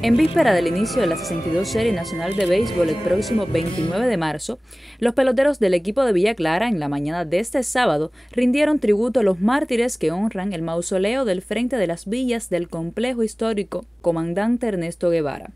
En víspera del inicio de la 62 Serie Nacional de Béisbol el próximo 29 de marzo, los peloteros del equipo de Villa Clara en la mañana de este sábado rindieron tributo a los mártires que honran el mausoleo del Frente de las Villas del Complejo Histórico Comandante Ernesto Guevara.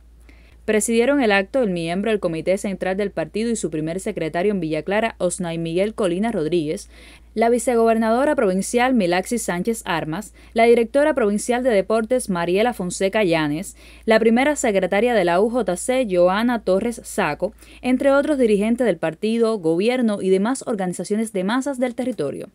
Presidieron el acto el miembro del Comité Central del Partido y su primer secretario en Villa Clara, Osnay Miguel Colina Rodríguez, la vicegobernadora provincial Milaxis Sánchez Armas, la directora provincial de Deportes Mariela Fonseca Llanes, la primera secretaria de la UJC Joana Torres Saco, entre otros dirigentes del partido, gobierno y demás organizaciones de masas del territorio.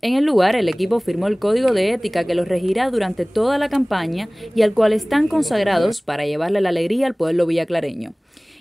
En el lugar, el equipo firmó el código de ética que los regirá durante toda la campaña y al cual están consagrados para llevarle la alegría al pueblo villaclareño.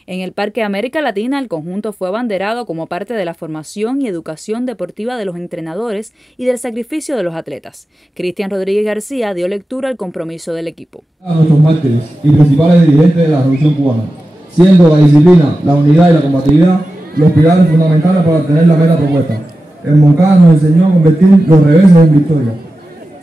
En el Parque América Latina, el conjunto fue abanderado como parte de la formación y educación deportiva de los entrenadores y del sacrificio de los atletas. Cristian Rodríguez García dio lectura al compromiso del equipo. A nuestros mártires y principales dirigentes de la Revolución Cubana, siendo la disciplina, la unidad y la combatividad los pilares fundamentales para tener la meta propuesta el Moncada nos enseñó a convertir los reveses en victoria.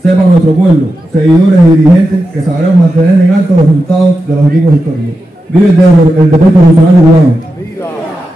Sepa nuestro pueblo, seguidores y dirigentes, que sabremos mantener en alto los resultados de los equipos históricos. Vive el, deporte profesional cubano.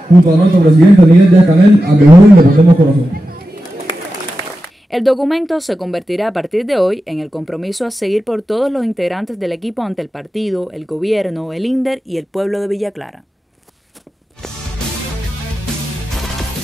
Junto a nuestro presidente Miguel Díaz Canel, a mejor le ponemos corazón. El documento se convertirá a partir de hoy en el compromiso a seguir por todos los integrantes del equipo ante el partido, el gobierno, el INDER y el pueblo de Villa Clara.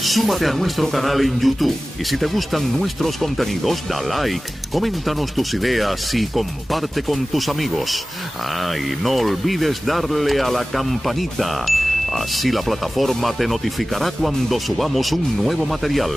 Súmate a nuestro canal en YouTube y si te gustan nuestros contenidos, da like, coméntanos tus ideas y comparte con tus amigos. Ah, y no olvides darle a la campanita. Así la plataforma te notificará cuando subamos un nuevo material.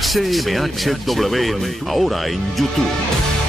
CMHW ahora en YouTube.